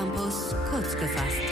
Campus kurz gefasst.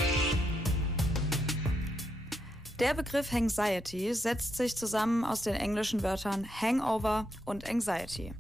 Der Begriff Anxiety setzt sich zusammen aus den englischen Wörtern Hangover und Anxiety.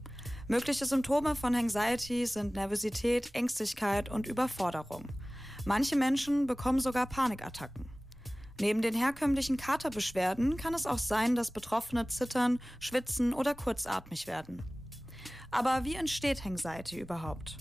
Mögliche Symptome von Anxiety sind Nervosität, Ängstlichkeit und Überforderung. Manche Menschen bekommen sogar Panikattacken. Neben den herkömmlichen Katerbeschwerden kann es auch sein, dass Betroffene zittern, schwitzen oder kurzatmig werden. Aber wie entsteht Anxiety überhaupt?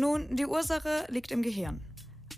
Nun, die Ursache liegt im Gehirn.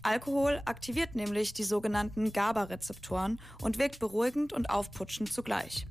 Alkohol aktiviert nämlich die sogenannten GABA-Rezeptoren und wirkt beruhigend und aufputschend zugleich.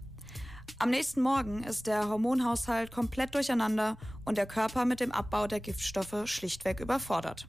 Am nächsten Morgen ist der Hormonhaushalt komplett durcheinander und der Körper mit dem Abbau der Giftstoffe schlichtweg überfordert.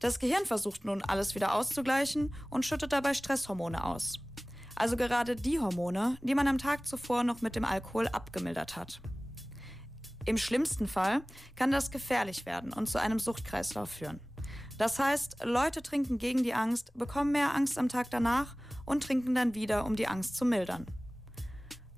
Das Gehirn versucht nun alles wieder auszugleichen und schüttet dabei Stresshormone aus. Also gerade die Hormone, die man am Tag zuvor noch mit dem Alkohol abgemildert hat. Im schlimmsten Fall kann das gefährlich werden und zu einem Suchtkreislauf führen. Das heißt, Leute trinken gegen die Angst, bekommen mehr Angst am Tag danach und trinken dann wieder, um die Angst zu mildern.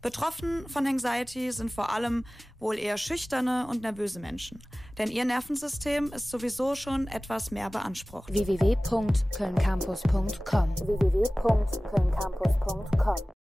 Betroffen von Anxiety sind vor allem wohl eher schüchterne und nervöse Menschen, denn ihr Nervensystem ist sowieso schon etwas mehr beansprucht. www.kölncampus.com www